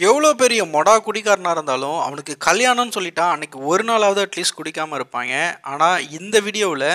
எவ்வளோ பெரிய மொடா குடிக்காரனாக இருந்தாலும் அவனுக்கு கல்யாணம்னு சொல்லிட்டா அன்னைக்கு ஒரு நாளாவது அட்லீஸ்ட் குடிக்காமல் இருப்பாங்க. ஆனால் இந்த வீடியோவில்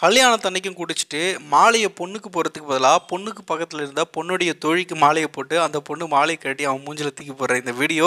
கல்யாணத்தன்னைக்கும் குடிச்சிட்டு மாலையை பொண்ணுக்கு போகிறதுக்கு பதிலாக பொண்ணுக்கு பக்கத்தில் இருந்தால் பொண்ணுடைய தொழிலுக்கு மாலையை போட்டு அந்த பொண்ணு மாலையை கட்டி அவன் மூஞ்சில் தூக்கி போடுற இந்த வீடியோ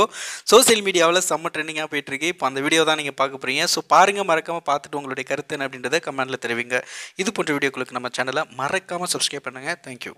சோசியல் மீடியாவில் செம்ம ட்ரெண்டிங்காக போயிட்டுருக்கு இப்போ அந்த வீடியோ தான் நீங்கள் பார்க்க போகிறீங்க ஸோ பாருங்கள் மறக்காமல் பார்த்துட்டு உங்களுடைய கருத்து என்ன அப்படின்றத கமெண்ட்டில் தெரிவிங்க. இது போன்ற வீடியோக்களுக்கு நம்ம சேனலை மறக்காமல் சப்ஸ்கிரைப் பண்ணுங்கள் தேங்க்யூ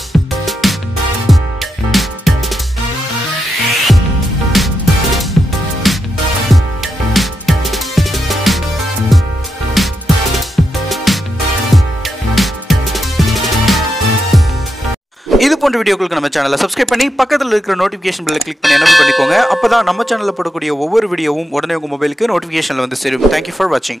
இது போன்ற வீடியோக்களுக்கு நம்ம சேனலை சப்ஸ்கிரைப் பண்ணி பக்கத்தில் இருக்கிற நோட்டிஃபிகேஷன் பில்லை கிளிக் பண்ணி என்ன பண்ணிக்கோங்க. அப்போ தான் நம்ம சேனலில் போடக்கூடிய ஒவ்வொரு வீடியோவும் உடனே உங்கள் மொபைலுக்கு நோட்டிஃபிகேஷனில் வந்து சேரும். தேங்க்யூ ஃபார் வாட்சிங்